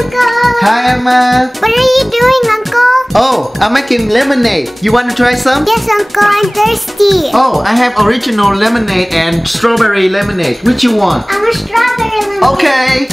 Uncle. Hi, Emma. What are you doing, Uncle? Oh, I'm making lemonade. You want to try some? Yes, Uncle. I'm thirsty. Oh, I have original lemonade and strawberry lemonade. Which you want? I'm a strawberry lemonade. Okay.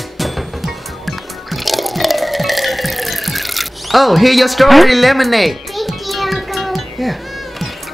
Oh, here your strawberry lemonade. Thank you, Uncle. Yeah.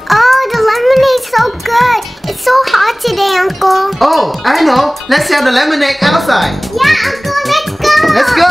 Oh, the lemonade's so good. It's so hot today, Uncle. Oh, I know. Let's have the lemonade outside. Yeah, Uncle. Let's go. Let's go.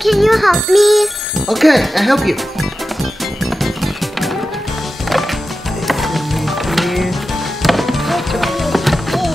Can you help me? Okay, I help you.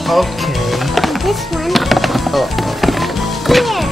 Okay. This one. Oh. Here.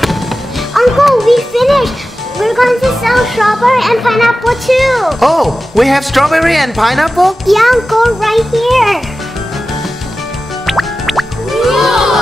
Uncle, we finished. We're going to sell strawberry and pineapple too. Oh, we have strawberry and pineapple? Yeah, Uncle, right here.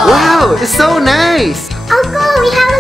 Wow, it's so nice. Uncle, we have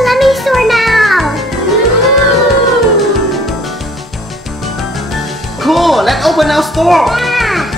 let's open our store. Yeah.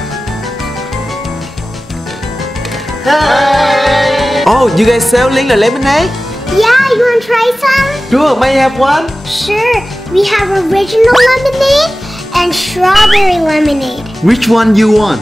Hi. Oh, you guys selling the lemonade? Yeah, you want to try some? Sure, may I have one? Sure. We have original lemonade and strawberry lemonade. Which one do you want?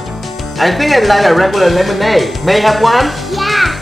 I think I like a regular lemonade. May I have one? Yeah.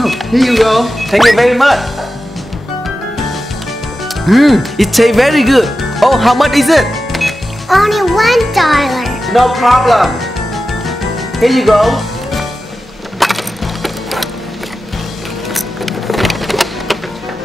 Oh, here you go. Thank you very much. Mmm, it tastes very good. Oh, how much is it? Only one dollar. No problem. Here you go.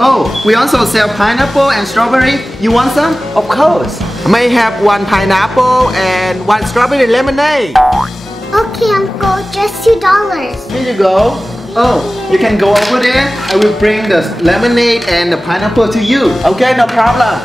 Oh, we also sell pineapple and strawberry. You want some? Of course. May have one pineapple and one strawberry lemonade. Okay, Uncle, just two dollars. Here you go. Oh, you can go over there. I will bring the lemonade and the pineapple to you. Okay, no problem.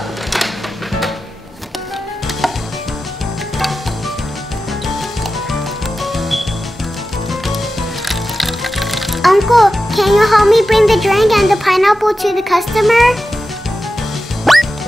Uncle, can you help me bring the drink and the pineapple to the customer?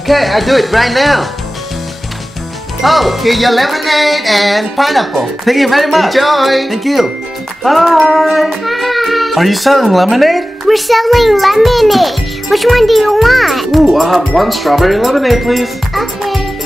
Okay, I do it right now. Oh, here's your lemonade and pineapple. Thank you very much. Enjoy. Thank you. Hi. Are you selling lemonade? We're selling lemonade. Which one do you want? Ooh, I'll have one strawberry lemonade, please. Okay.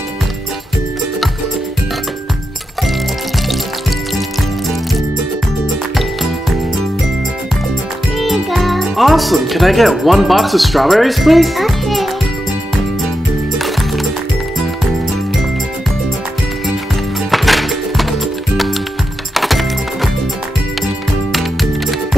Here you go. Awesome. Can I get one box of strawberries, please? Okay.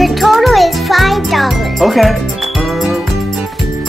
The total is five dollars. Okay. Um.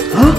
Huh?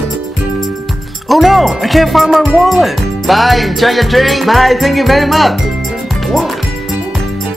Oh no! I can't find my wallet. Bye. Enjoy your drink. Bye. Thank you very much. What?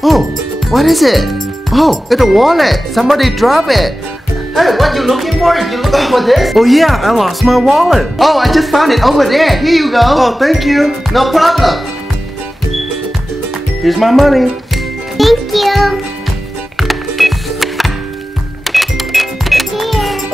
Oh, what is it? Oh, it's a wallet. Somebody dropped it. Hey, what are you looking for? You looking for this? Oh yeah, I lost my wallet. Oh, I just found it over there. Here you go. Oh, thank you. No problem. Here's my money. Thank you.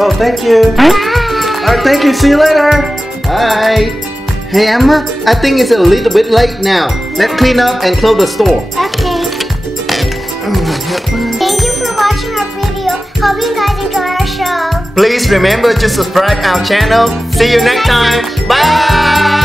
Oh, thank you. All Bye. right, thank you. See you later. Bye. Hey Emma, I think it's a little bit late now. Let's clean up and close the store. Okay. Thank you for watching our video. Hope you guys enjoy our show. Please remember to subscribe our channel. See you next time. Bye.